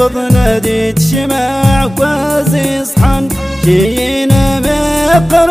ودي تشمع كوازي صحن. جينا مقر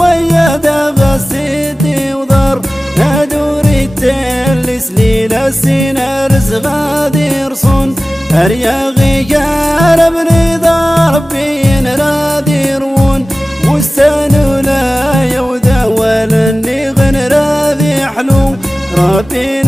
ويا دغ السيدي وضر. نادوري تلس ليلة سينار زغادي رصون أرياغي قال برضا ربي نرادي رون. وستانو لا يوذا ولني غن راذي حلو. ربي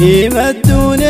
يروم يمدون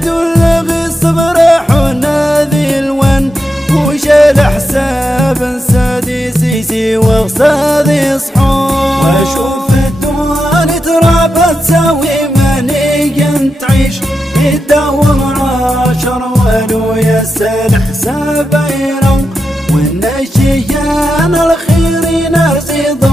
دول الصبر حنا ذي الون وش الحساب سادي سيسي وغصادي صحون وأشوف الدون تراب تساوي ماني تعيش. يدور عشر ولو يسأل حساب يرون. والنشيان الخيرين ارصيد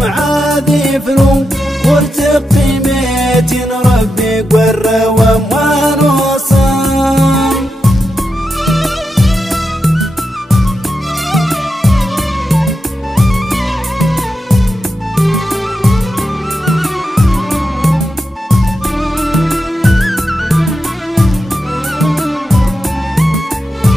معادي فلون وارتقي ميتين ربي guerra o amaro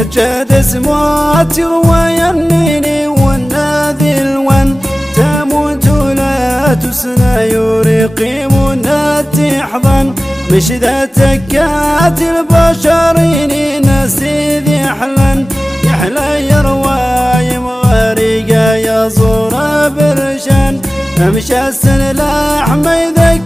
أجد اسمواتي وينيني والنادي الون تموت لا تسنى يريقي مناتي حضن مش ذا تكات البشرين ناسي ذي حلن يحلى يرواي مغارقة يزور برشان أمشى السن لحم اذا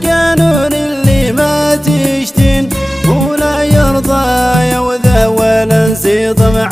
كانوا اللي ما تشتين ولا نسي طمع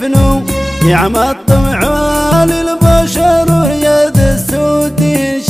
فنو يعمى الطمع للبشر يد السود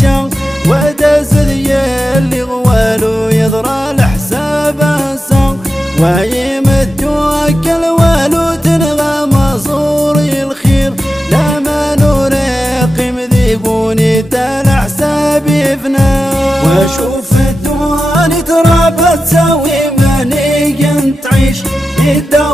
شان ودز اللي غوالو يضرى الحساب السان ويمد وكل والو تنغى مصور الخير. لا ما نورقي مذيقوني تال حساب يفنى وأشوف الدواني ترى بتساوي ماني تعيش عشر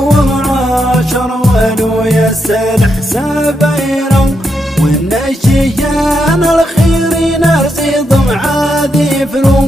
يسال حساب يرون والنشيان الخيرين ارصيد معادي فلون وارتقي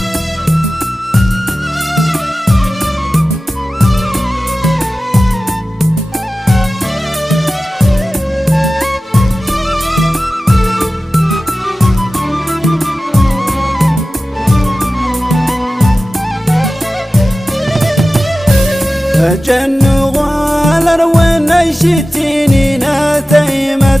جن غالا ونشتيني ناتيمت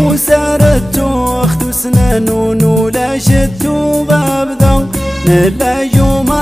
وسارت اخت سنان ولا شت وغابذا نلا يوم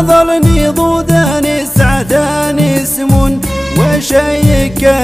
ظلني ضوداني سعداني سمون وشيك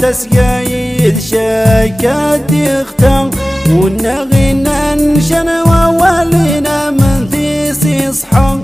تسقايد شاكات يختم والنغي ننشن وولينا من ثيسي صحان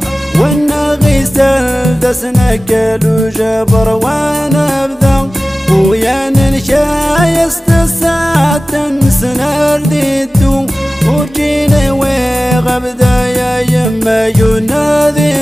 والنغي سلدسنا كالو جبر وأنا بذا. ويا ننشا يستساعة سنار ديتو وجينا وغبدا يا يما ينادي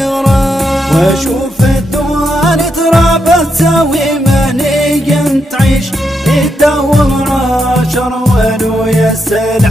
واشوف الدواني ترى بتساوي ماني تعيش يدور عشر ولو يسال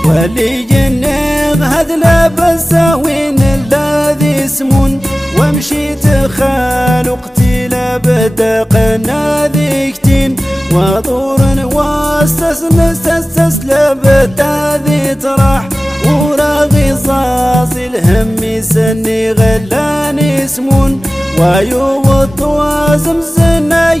واللي جنغ هذ لبس وين الذي اسمون؟ ومشيت خالقتي لبدا قنا ذيكتين وطور واستسن استسس لبدا ذي تراح. وراغي صاص الهم سني غلاني اسمون. ويوض وزمزن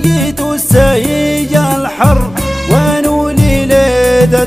جيت السيج الحر.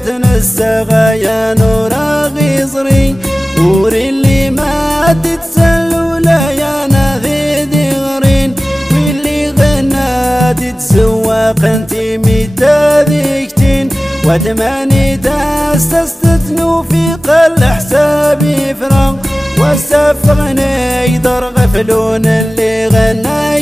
ليلتنا السغايا نور غيظري نور اللي ما تتسلوا يا نذي دغرين واللي غنى تتسواق انتي ميتا ذيكتين ودماني تستستنو في قل حسابي فراغ واستفغني يدر غفلون اللي غنى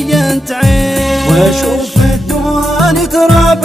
ينتعين. وأشوف الدواني ترى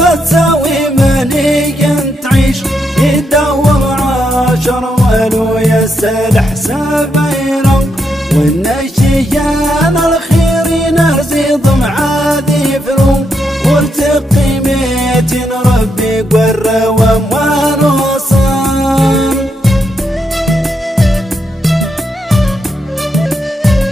ولو يسال حساب يرق والنشيان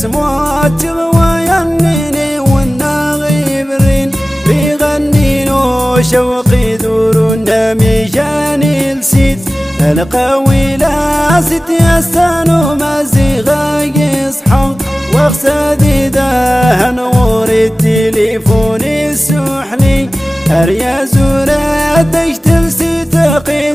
اسموات وينيني والناغي برين بيغنينو شوقي دورنا ميجاني السيد القوي لا ست يستانو مزيغا يصحى واغسدي دهن نور التليفون السحلي هريا زورة تشتل ستقي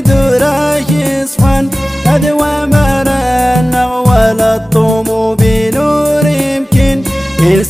دوراش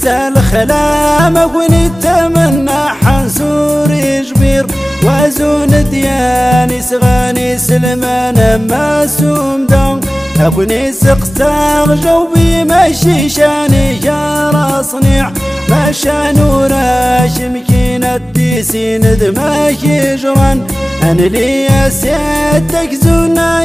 ينسى الخلام ونتمنى حنسور يجبر وزون دياني سغاني سلمان ما سومدان أكوني سقساغ جوبي ماشي شاني جارة صنيع. ما شانوراش مكينة ديسين دماشي جران أنا لي سيادتك زونا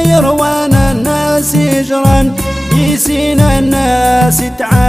يروان الناس يجران. يسين الناس تعاين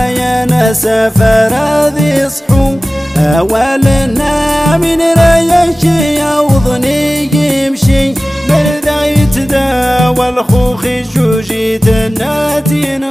سفر ذي صحو أولنا من ريشي يوضني يمشي. بلدع يتداوى الخوخ جوجي تناتين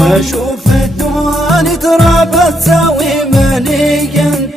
وأشوف الدوان ترى بتساوي ماني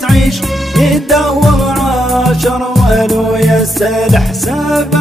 تعيش يدور عشر ولو يسأل حساب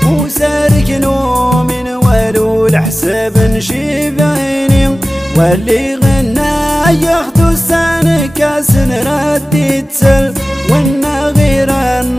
في وسارك واللي غنى ياخدو السنة كاس ردي تسل وأنا غير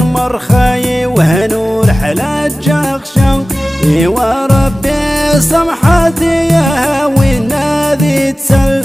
مرخاي وهنو رحلة جاخشا وربي سمحتي يا وين ذي تسل